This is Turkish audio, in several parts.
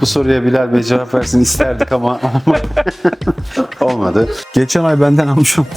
Bu soruya Bilal Bey cevap versin isterdik ama olmadı. Geçen ay benden almış oldu.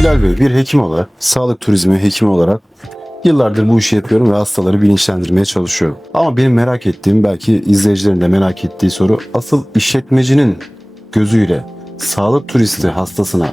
Bilal Bey bir hekim olarak, sağlık turizmi hekimi olarak yıllardır bu işi yapıyorum ve hastaları bilinçlendirmeye çalışıyorum. Ama benim merak ettiğim, belki izleyicilerin de merak ettiği soru, asıl işletmecinin gözüyle sağlık turisti hastasına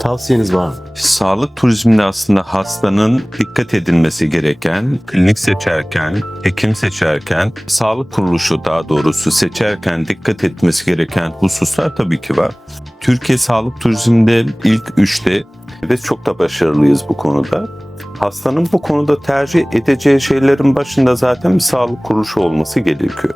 tavsiyeniz var mı? Sağlık turizminde aslında hastanın dikkat edilmesi gereken, klinik seçerken, hekim seçerken, sağlık kuruluşu daha doğrusu seçerken dikkat etmesi gereken hususlar tabii ki var. Türkiye sağlık turizminde ilk üçte ve çok da başarılıyız bu konuda. Hastanın bu konuda tercih edeceği şeylerin başında zaten bir sağlık kuruluşu olması gerekiyor.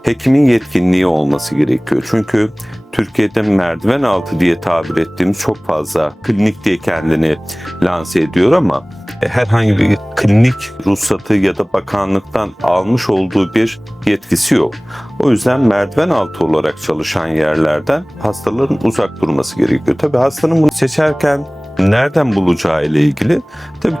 Hekimin yetkinliği olması gerekiyor. Çünkü Türkiye'de merdiven altı diye tabir ettiğimiz çok fazla klinik diye kendini lanse ediyor ama e, herhangi bir klinik ruhsatı ya da bakanlıktan almış olduğu bir yetkisi yok. O yüzden merdiven altı olarak çalışan yerlerden hastaların uzak durması gerekiyor. Tabii hastanın bunu seçerken nereden bulacağı ile ilgili tabii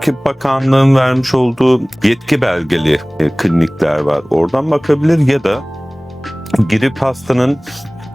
ki bakanlığın vermiş olduğu yetki belgeli e, klinikler var. Oradan bakabilir ya da girip hastanın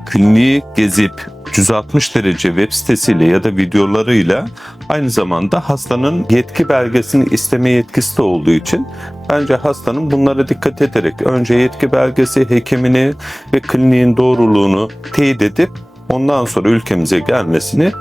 kliniği gezip 360 derece web sitesiyle ya da videolarıyla aynı zamanda hastanın yetki belgesini isteme yetkisi de olduğu için bence hastanın bunlara dikkat ederek önce yetki belgesi, hekimini ve kliniğin doğruluğunu teyit edip ondan sonra ülkemize gelmesini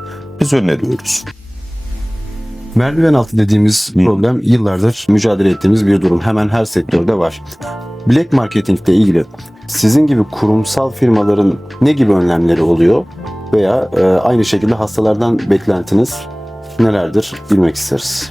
biz öneriyoruz. Merdiven altı dediğimiz problem yıllardır mücadele ettiğimiz bir durum. Hemen her sektörde var. Black marketing ile ilgili sizin gibi kurumsal firmaların ne gibi önlemleri oluyor? Veya e, aynı şekilde hastalardan beklentiniz nelerdir bilmek isteriz.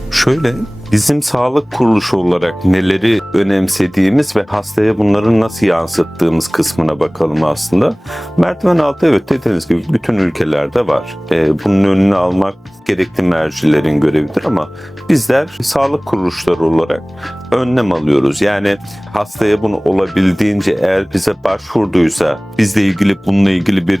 Şöyle bizim sağlık kuruluşu olarak neleri önemsediğimiz ve hastaya bunları nasıl yansıttığımız kısmına bakalım aslında. Merdiven altı evet dediğiniz gibi bütün ülkelerde var. Ee, bunun önünü almak gerekli mercilerin görevidir ama bizler sağlık kuruluşları olarak önlem alıyoruz. Yani hastaya bunu olabildiğince eğer bize başvurduysa, bizle ilgili bununla ilgili bir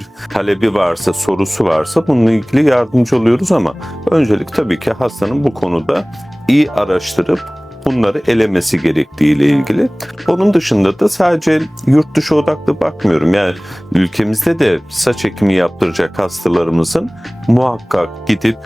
talebi varsa, sorusu varsa bununla ilgili yardımcı oluyoruz ama öncelik tabii ki hastanın bu konuda iyi araştırıp bunları elemesi gerektiği ile ilgili. Onun dışında da sadece yurt dışı odaklı bakmıyorum. Yani ülkemizde de saç ekimi yaptıracak hastalarımızın muhakkak gidip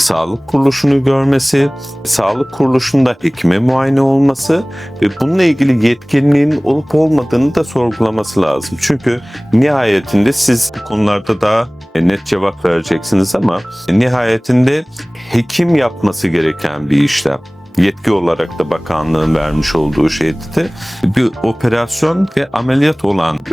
sağlık kuruluşunu görmesi, sağlık kuruluşunda hekime muayene olması ve bununla ilgili yetkinliğinin olup olmadığını da sorgulaması lazım. Çünkü nihayetinde siz bu konularda daha net cevap vereceksiniz ama nihayetinde hekim yapması gereken bir işlem yetki olarak da bakanlığın vermiş olduğu şeydi bir operasyon ve ameliyat olan bir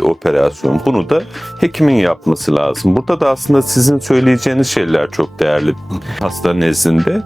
operasyon. Bunu da hekimin yapması lazım. Burada da aslında sizin söyleyeceğiniz şeyler çok değerli hasta nezdinde.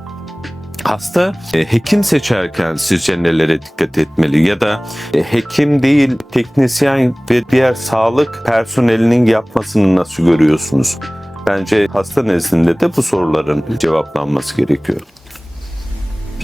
Hasta e, hekim seçerken sizce nelere dikkat etmeli ya da e, hekim değil teknisyen ve diğer sağlık personelinin yapmasını nasıl görüyorsunuz? Bence hasta nezdinde de bu soruların cevaplanması gerekiyor.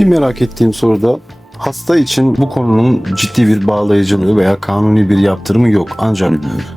Bir merak ettiğim soru da hasta için bu konunun ciddi bir bağlayıcılığı veya kanuni bir yaptırımı yok. Ancak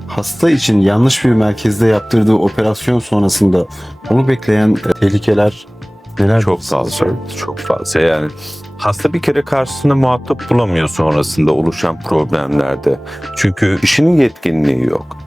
hasta için yanlış bir merkezde yaptırdığı operasyon sonrasında onu bekleyen e, tehlikeler neler? Çok fazla, çok fazla yani. Hasta bir kere karşısında muhatap bulamıyor sonrasında oluşan problemlerde. Çünkü işinin yetkinliği yok.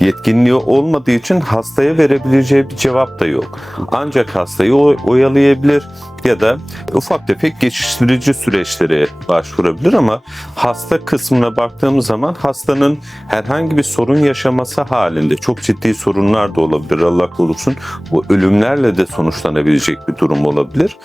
Yetkinliği olmadığı için hastaya verebileceği bir cevap da yok. Ancak hastayı oy- oyalayabilir ya da ufak tefek geçiştirici süreçlere başvurabilir ama hasta kısmına baktığımız zaman hastanın herhangi bir sorun yaşaması halinde çok ciddi sorunlar da olabilir Allah korusun. Bu ölümlerle de sonuçlanabilecek bir durum olabilir.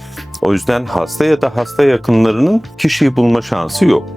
O yüzden hasta ya da hasta yakınlarının kişiyi bulma şansı yok.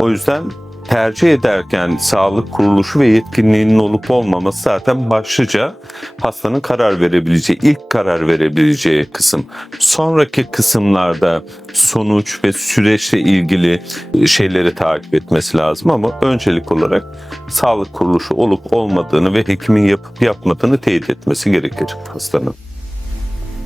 O yüzden tercih ederken sağlık kuruluşu ve yetkinliğinin olup olmaması zaten başlıca hastanın karar verebileceği, ilk karar verebileceği kısım. Sonraki kısımlarda sonuç ve süreçle ilgili şeyleri takip etmesi lazım ama öncelik olarak sağlık kuruluşu olup olmadığını ve hekimin yapıp yapmadığını teyit etmesi gerekir hastanın.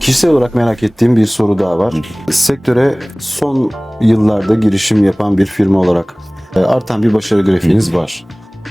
Kişisel olarak merak ettiğim bir soru daha var. Sektöre son yıllarda girişim yapan bir firma olarak e, artan bir başarı grafiğiniz var.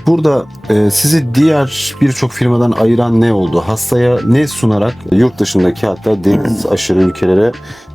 Burada e, sizi diğer birçok firmadan ayıran ne oldu? Hastaya ne sunarak yurt dışındaki hatta deniz aşırı ülkelere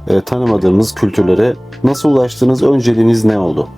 e, tanımadığımız kültürlere nasıl ulaştığınız önceliğiniz ne oldu?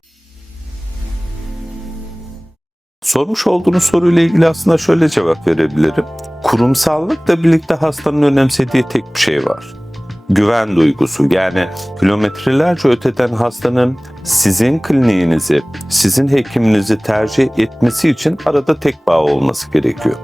Sormuş olduğunuz soruyla ilgili aslında şöyle cevap verebilirim. Kurumsallıkla birlikte hastanın önemsediği tek bir şey var. Güven duygusu. Yani kilometrelerce öteden hastanın sizin kliniğinizi, sizin hekiminizi tercih etmesi için arada tek bağ olması gerekiyor.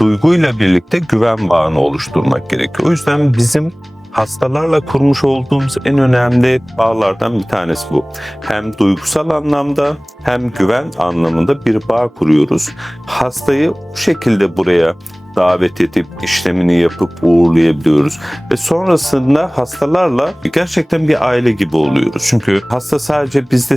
Duyguyla birlikte güven bağını oluşturmak gerekiyor. O yüzden bizim hastalarla kurmuş olduğumuz en önemli bağlardan bir tanesi bu. Hem duygusal anlamda hem güven anlamında bir bağ kuruyoruz. Hastayı bu şekilde buraya davet edip işlemini yapıp uğurlayabiliyoruz. Ve sonrasında hastalarla gerçekten bir aile gibi oluyoruz. Çünkü hasta sadece bizde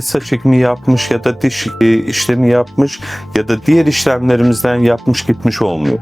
saç ekimi yapmış ya da diş e, işlemi yapmış ya da diğer işlemlerimizden yapmış gitmiş olmuyor.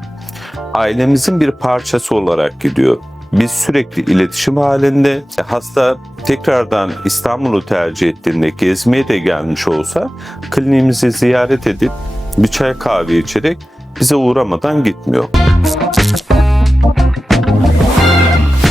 Ailemizin bir parçası olarak gidiyor. Biz sürekli iletişim halinde hasta tekrardan İstanbul'u tercih ettiğinde gezmeye de gelmiş olsa kliniğimizi ziyaret edip bir çay kahve içerek bize uğramadan gitmiyor.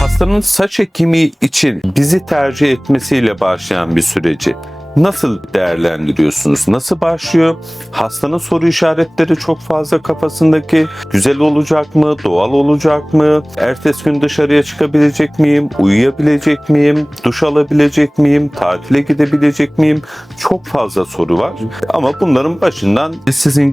Hastanın saç ekimi için bizi tercih etmesiyle başlayan bir süreci nasıl değerlendiriyorsunuz? Nasıl başlıyor? Hastanın soru işaretleri çok fazla kafasındaki. Güzel olacak mı? Doğal olacak mı? Ertesi gün dışarıya çıkabilecek miyim? Uyuyabilecek miyim? Duş alabilecek miyim? Tatile gidebilecek miyim? Çok fazla soru var. Ama bunların başından sizin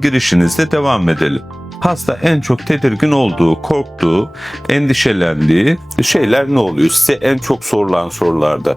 girişinizde devam edelim. Hasta en çok tedirgin olduğu, korktuğu, endişelendiği şeyler ne oluyor? Size en çok sorulan sorularda.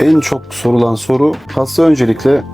En çok sorulan soru hasta öncelikle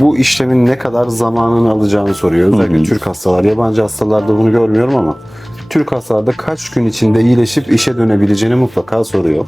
bu işlemin ne kadar zamanını alacağını soruyor. Özellikle Hı hı. Türk hastalar. Yabancı hastalarda bunu görmüyorum ama Türk hastalarda kaç gün içinde iyileşip işe dönebileceğini mutlaka soruyor.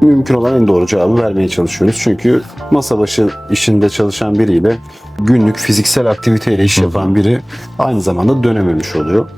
Mümkün olan en doğru cevabı vermeye çalışıyoruz. Çünkü masa başı işinde çalışan biriyle günlük fiziksel aktiviteyle iş yapan biri aynı zamanda dönememiş oluyor.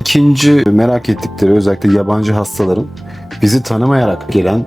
İkinci merak ettikleri özellikle yabancı hastaların bizi tanımayarak gelen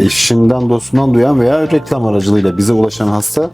eşinden dostundan duyan veya reklam aracılığıyla bize ulaşan hasta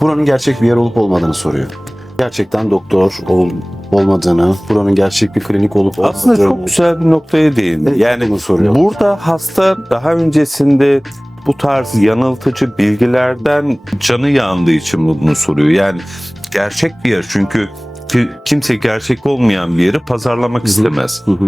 buranın gerçek bir yer olup olmadığını soruyor. Gerçekten doktor ol, olmadığını, buranın gerçek bir klinik olup olmadığını. Aslında çok güzel bir noktaya değindi. Evet, Yani burada hasta daha öncesinde bu tarz yanıltıcı bilgilerden canı yandığı için bunu soruyor. Yani gerçek bir yer çünkü ki- kimse gerçek olmayan bir yeri pazarlamak istemez. Hı hı.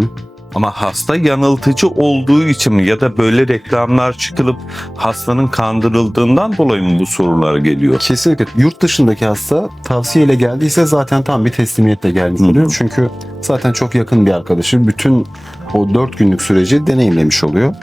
Ama hasta yanıltıcı olduğu için mi ya da böyle reklamlar çıkılıp hastanın kandırıldığından dolayı mı bu sorular geliyor? Kesinlikle. Yurt dışındaki hasta tavsiyeyle geldiyse zaten tam bir teslimiyetle gelmiş Hı hı. oluyor. Çünkü zaten çok yakın bir arkadaşı bütün o 4 günlük süreci deneyimlemiş oluyor.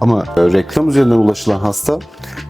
Ama e, reklam üzerinden ulaşılan hasta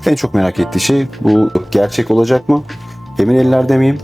en çok merak ettiği şey bu gerçek olacak mı? Emin ellerde miyim?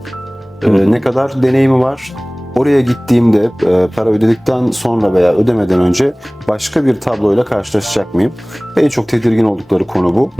E, Hı hı. ne kadar deneyimi var? Oraya gittiğimde e, para ödedikten sonra veya ödemeden önce başka bir tabloyla karşılaşacak mıyım? En çok tedirgin oldukları konu bu.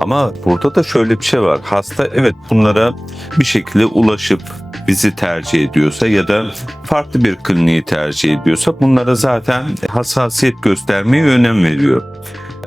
Ama burada da şöyle bir şey var. Hasta evet bunlara bir şekilde ulaşıp bizi tercih ediyorsa ya da farklı bir kliniği tercih ediyorsa bunlara zaten hassasiyet göstermeye önem veriyor.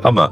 Ama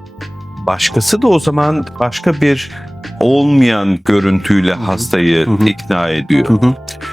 başkası da o zaman başka bir olmayan görüntüyle hastayı ikna ediyor.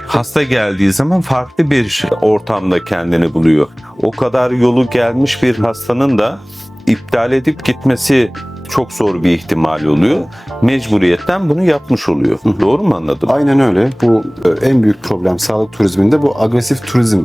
Hasta geldiği zaman farklı bir ortamda kendini buluyor. O kadar yolu gelmiş bir hastanın da iptal edip gitmesi çok zor bir ihtimal oluyor. Mecburiyetten bunu yapmış oluyor. Doğru mu anladım? Aynen öyle. Bu e, en büyük problem sağlık turizminde bu agresif turizm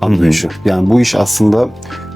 anlayışı. Yani bu iş aslında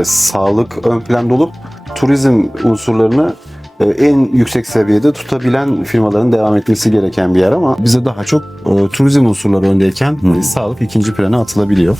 sağlık ön planda olup turizm unsurlarını en yüksek seviyede tutabilen firmaların devam etmesi gereken bir yer ama bize daha çok e, turizm unsurları öndeyken e, sağlık ikinci plana atılabiliyor.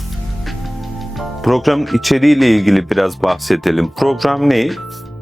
Program içeriğiyle ilgili biraz bahsedelim. Program ne?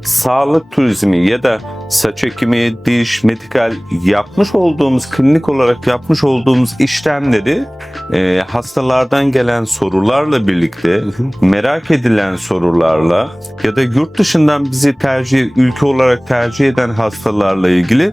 Sağlık turizmi ya da saç ekimi, diş, medikal yapmış olduğumuz, klinik olarak yapmış olduğumuz işlemleri e, hastalardan gelen sorularla birlikte merak edilen sorularla ya da yurt dışından bizi tercih ülke olarak tercih eden hastalarla ilgili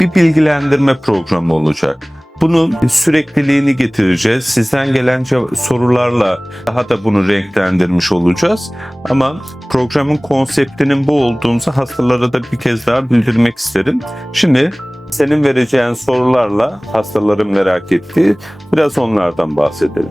bir bilgilendirme programı olacak. Bunun sürekliliğini getireceğiz. Sizden gelen sorularla daha da bunu renklendirmiş olacağız. Ama programın konseptinin bu olduğumuzu hastalara da bir kez daha bildirmek isterim. Şimdi senin vereceğin sorularla hastaların merak ettiği biraz onlardan bahsedelim.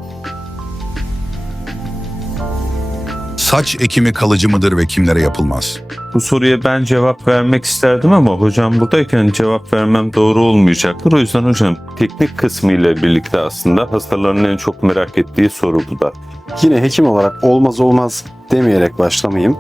Saç ekimi kalıcı mıdır ve kimlere yapılmaz? Bu soruya ben cevap vermek isterdim ama hocam buradayken cevap vermem doğru olmayacaktır. O yüzden hocam teknik kısmı ile birlikte aslında hastaların en çok merak ettiği soru bu da. Yine hekim olarak olmaz olmaz demeyerek başlamayayım.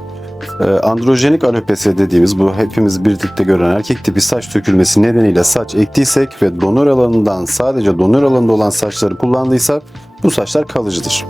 Ee, Androjenik alopesi dediğimiz bu hepimiz birlikte gören erkek tipi saç dökülmesi nedeniyle saç ektiysek ve donör alanından sadece donör alanında olan saçları kullandıysak bu saçlar kalıcıdır.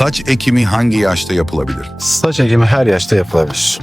Saç ekimi hangi yaşta yapılabilir? Saç ekimi her yaşta yapılabilir.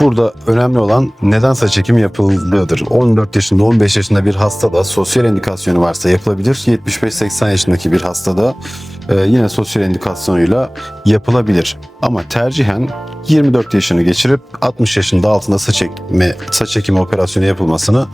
Burada önemli olan neden saç ekimi yapıldığıdır. 14 yaşında, 15 yaşında bir hastada sosyal indikasyonu varsa yapılabilir. 75-80 yaşındaki bir hastada e, yine sosyal indikasyonuyla yapılabilir. Ama tercihen 24 yaşını geçirip 60 yaşında altında saç ekimi, saç ekimi operasyonu yapılmasını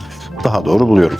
daha doğru buluyorum.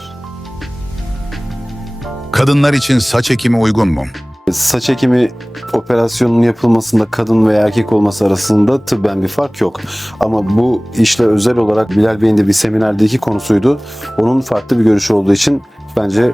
Kadınlar için saç ekimi uygun mu? Saç ekimi operasyonunun yapılmasında kadın ve erkek olması arasında tıbben bir fark yok. Ama bu işle özel olarak Bilal Bey'in de bir seminerdeki konusuydu. Onun farklı bir görüşü olduğu için bence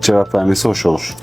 cevap vermesi hoş olur.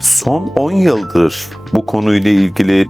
Son 10 yıldır bu konuyla ilgili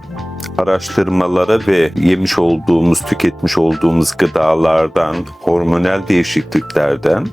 araştırmalara ve yemiş olduğumuz, tüketmiş olduğumuz gıdalardan, hormonal değişikliklerden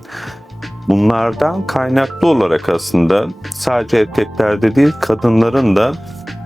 bunlardan kaynaklı olarak aslında sadece erkeklerde değil kadınların da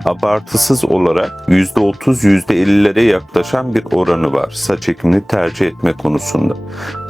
abartısız olarak %30 %50'lere yaklaşan bir oranı var saç ekimini tercih etme konusunda.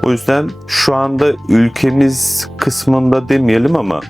O yüzden şu anda ülkemiz kısmında demeyelim ama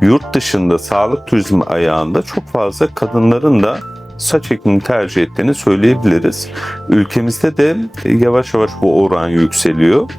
yurt dışında sağlık turizmi ayağında çok fazla kadınların da saç ekimini tercih ettiğini söyleyebiliriz. Ülkemizde de yavaş yavaş bu oran yükseliyor.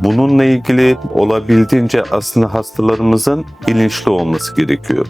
Bununla ilgili olabildiğince aslında hastalarımızın bilinçli olması gerekiyor.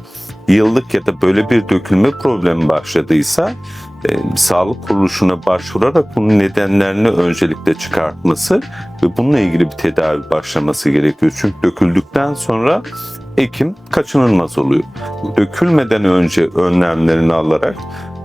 Yıllık ya da böyle bir dökülme problemi başladıysa e, sağlık kuruluşuna başvurarak bunun nedenlerini öncelikle çıkartması ve bununla ilgili bir tedavi başlaması gerekiyor. Çünkü döküldükten sonra ekim kaçınılmaz oluyor. Dökülmeden önce önlemlerini alarak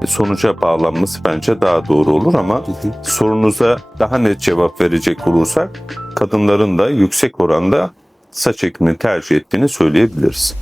sonuca bağlanması bence daha doğru olur ama sorunuza daha net cevap verecek olursak kadınların da yüksek oranda saç ekimini tercih ettiğini söyleyebiliriz.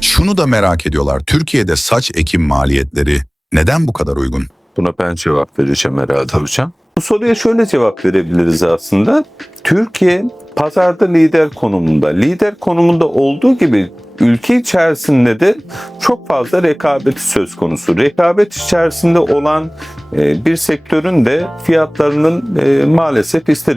Şunu da merak ediyorlar. Türkiye'de saç ekim maliyetleri neden bu kadar uygun? Buna ben cevap vereceğim herhalde hocam. Bu soruya şöyle cevap verebiliriz aslında. Türkiye pazarda lider konumunda. Lider konumunda olduğu gibi ülke içerisinde de çok fazla rekabet söz konusu. Rekabet içerisinde olan e, bir sektörün de fiyatlarının e, maalesef ister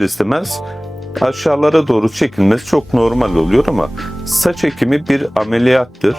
istemez aşağılara doğru çekilmesi çok normal oluyor ama saç ekimi bir ameliyattır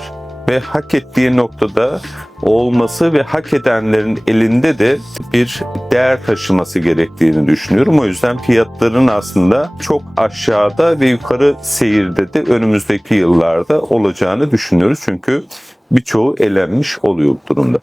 ve hak ettiği noktada olması ve hak edenlerin elinde de bir değer taşıması gerektiğini düşünüyorum. O yüzden fiyatların aslında çok aşağıda ve yukarı seyirde de önümüzdeki yıllarda olacağını düşünüyoruz. Çünkü birçoğu elenmiş oluyor bu durumda.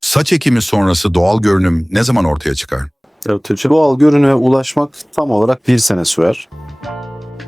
Saç ekimi sonrası doğal görünüm ne zaman ortaya çıkar? Evet. Doğal görünüme ulaşmak tam olarak bir sene sürer.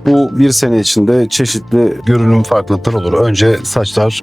Bu bir sene içinde çeşitli görünüm farklılıkları olur. Önce saçlar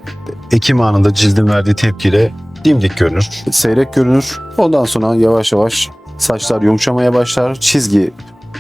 ekim anında cildin verdiği tepkiyle dimdik görünür, seyrek görünür. Ondan sonra yavaş yavaş saçlar yumuşamaya başlar, çizgi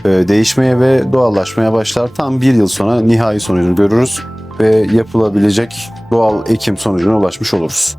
e, değişmeye ve doğallaşmaya başlar. Tam bir yıl sonra nihai sonucunu görürüz ve yapılabilecek doğal ekim sonucuna ulaşmış oluruz.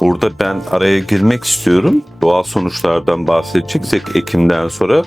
Burada ben araya girmek istiyorum. Doğal sonuçlardan bahsedeceksek Ekim'den sonra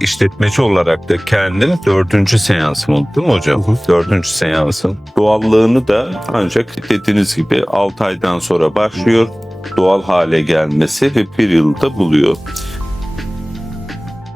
işletmeci olarak da kendini dördüncü seansım oldu değil mi hocam? Hı hı. Dördüncü seansım. Doğallığını da ancak dediğiniz gibi 6 aydan sonra başlıyor. Doğal hale gelmesi ve bir yılda buluyor.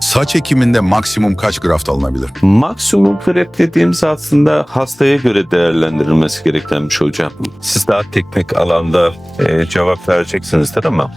Saç ekiminde maksimum kaç graft alınabilir? Maksimum grep dediğimiz aslında hastaya göre değerlendirilmesi gereken bir şey hocam. Siz daha teknik alanda e, cevap vereceksinizdir ama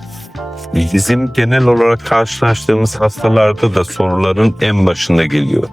bizim genel olarak karşılaştığımız hastalarda da soruların en başında geliyor.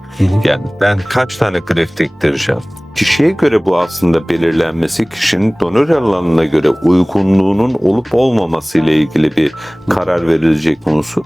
Yani ben kaç tane greft ektireceğim? Kişiye göre bu aslında belirlenmesi kişinin donör alanına göre uygunluğunun olup olmaması ile ilgili bir karar verilecek konusu.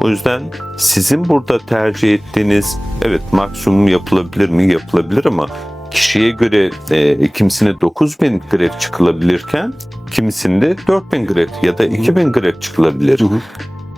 O yüzden sizin burada tercih ettiğiniz evet maksimum yapılabilir mi? Yapılabilir ama kişiye göre e, kimisine 9000 gref çıkılabilirken kimisinde 4000 gref ya da 2000 gref çıkılabilir. Hı hı.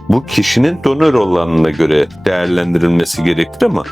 bu kişinin donör olanına göre değerlendirilmesi gerekir ama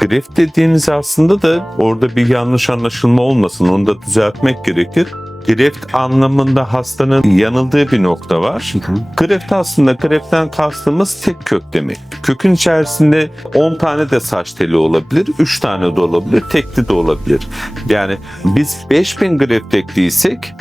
greft dediğimiz aslında da orada bir yanlış anlaşılma olmasın onu da düzeltmek gerekir. Greft anlamında hastanın yanıldığı bir nokta var. Greft aslında greftten kastımız tek kök demek. Kökün içerisinde 10 tane de saç teli olabilir, 3 tane de olabilir, tekli de olabilir. Yani biz 5000 greft ekliysek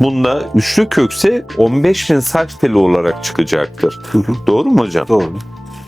bunda üçlü kökse 15.000 saç teli olarak çıkacaktır. Doğru mu hocam? Doğru.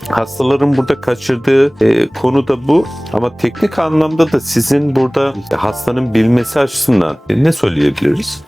Hastaların burada kaçırdığı e, konu da bu ama teknik anlamda da sizin burada hastanın bilmesi açısından e, ne söyleyebiliriz?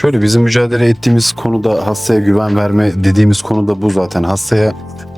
Şöyle bizim mücadele ettiğimiz konuda hastaya güven verme dediğimiz konuda bu zaten. Hastaya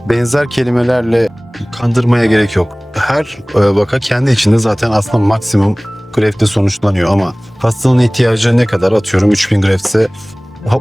benzer kelimelerle kandırmaya gerek yok. Her e, vaka kendi içinde zaten aslında maksimum grefte sonuçlanıyor ama hastanın ihtiyacı ne kadar atıyorum 3000 greftse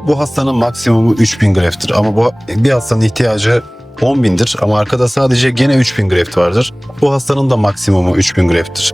bu hastanın maksimumu 3000 grefttir ama bu bir hastanın ihtiyacı 10.000'dir ama arkada sadece gene 3000 greft vardır. Bu hastanın da maksimumu 3000 grefttir.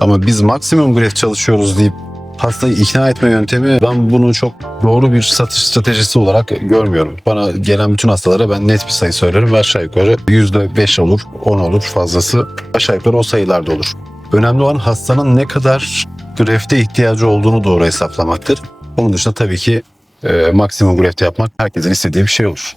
Ama biz maksimum greft çalışıyoruz deyip hastayı ikna etme yöntemi ben bunu çok doğru bir satış stratejisi olarak görmüyorum. Bana gelen bütün hastalara ben net bir sayı söylerim ve aşağı yukarı %5 olur, 10 olur fazlası aşağı yukarı o sayılarda olur. Önemli olan hastanın ne kadar grefte ihtiyacı olduğunu doğru hesaplamaktır. Onun dışında tabii ki e, maksimum grefte yapmak herkesin istediği bir şey olur.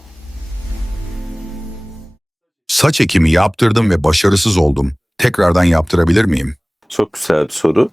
Saç ekimi yaptırdım ve başarısız oldum. Tekrardan yaptırabilir miyim? Çok güzel bir soru.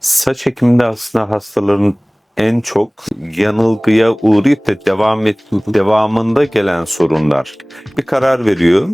Saç ekiminde aslında hastaların en çok yanılgıya uğrayıp da devam et, devamında gelen sorunlar. Bir karar veriyor.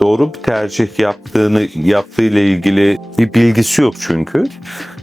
Doğru bir tercih yaptığını yaptığıyla ilgili bir bilgisi yok çünkü.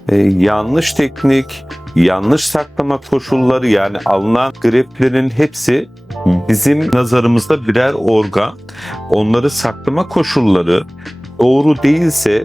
Ee, yanlış teknik, yanlış saklama koşulları yani alınan greplerin hepsi bizim nazarımızda birer organ. Onları saklama koşulları doğru değilse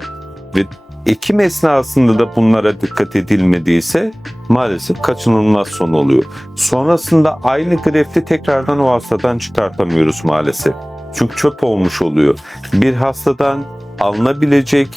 ve ekim esnasında da bunlara dikkat edilmediyse maalesef kaçınılmaz son oluyor. Sonrasında aynı grefti tekrardan o hastadan çıkartamıyoruz maalesef. Çünkü çöp olmuş oluyor. Bir hastadan alınabilecek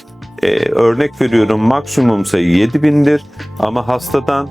e, örnek veriyorum maksimum sayı 7000'dir ama hastadan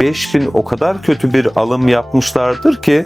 5000 o kadar kötü bir alım yapmışlardır ki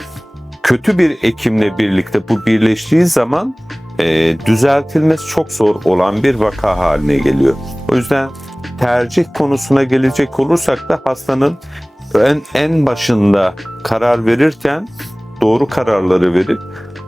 kötü bir ekimle birlikte bu birleştiği zaman e, düzeltilmesi çok zor olan bir vaka haline geliyor. O yüzden tercih konusuna gelecek olursak da hastanın en, en başında karar verirken doğru kararları verip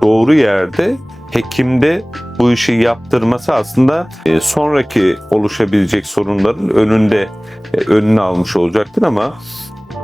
doğru yerde hekimde bu işi yaptırması aslında e, sonraki oluşabilecek sorunların önünde e, önünü almış olacaktır ama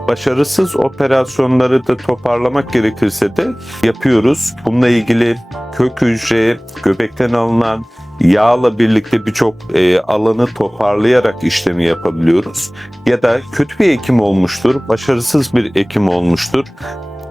başarısız operasyonları da toparlamak gerekirse de yapıyoruz. Bununla ilgili kök hücre, göbekten alınan yağla birlikte birçok e, alanı toparlayarak işlemi yapabiliyoruz. Ya da kötü bir ekim olmuştur, başarısız bir ekim olmuştur.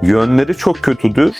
Yönleri çok kötüdür.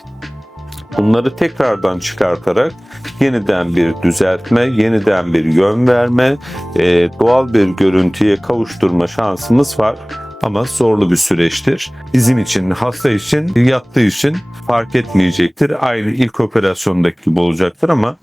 Bunları tekrardan çıkartarak yeniden bir düzeltme, yeniden bir yön verme, e, doğal bir görüntüye kavuşturma şansımız var ama zorlu bir süreçtir. Bizim için, hasta için, yattığı için fark etmeyecektir. Aynı ilk operasyondaki gibi olacaktır ama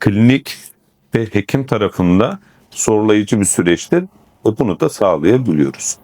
klinik ve hekim tarafında zorlayıcı bir süreçtir ve bunu da sağlayabiliyoruz.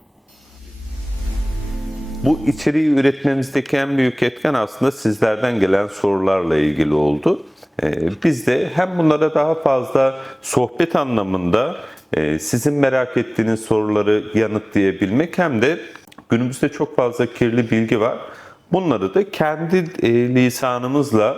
Bu içeriği üretmemizdeki en büyük etken aslında sizlerden gelen sorularla ilgili oldu. Ee, Biz de hem bunlara daha fazla sohbet anlamında e, sizin merak ettiğiniz soruları yanıtlayabilmek hem de günümüzde çok fazla kirli bilgi var. Bunları da kendi e, lisanımızla,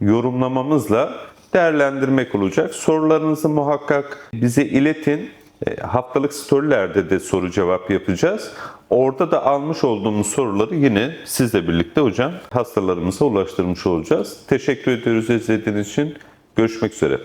yorumlamamızla değerlendirmek olacak. Sorularınızı muhakkak bize iletin. E, Haftalık storylerde de soru cevap yapacağız. Orada da almış olduğumuz soruları yine sizle birlikte hocam hastalarımıza ulaştırmış olacağız. Teşekkür ediyoruz izlediğiniz için. Görüşmek üzere.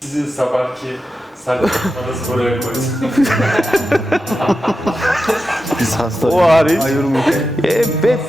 Sizin sabahki saçmalığınızı buraya koydum. Biz hasta O hariç. Evet.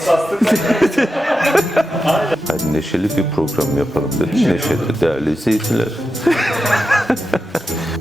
Hadi neşeli bir program yapalım dedim. Neşeli değerli izleyiciler.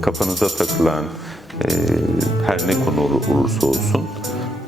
Kafanıza takılan e, her ne konu olur- olursa olsun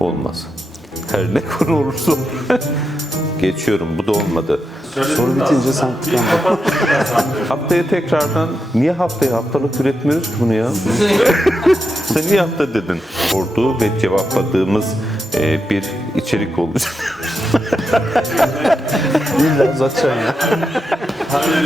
olmaz. Her ne konu olursa olsun. Geçiyorum bu da olmadı. soru bitince sen Haftaya tekrardan niye haftaya haftalık üretmiyoruz ki bunu ya? Sen niye hafta dedin? Sorduğu ve cevapladığımız e, bir içerik olacak. İlla uzatacaksın ya.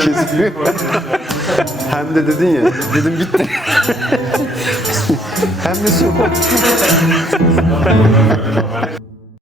Kesiliyor. Hem de dedin ya. Dedim bitti. Hem de yok.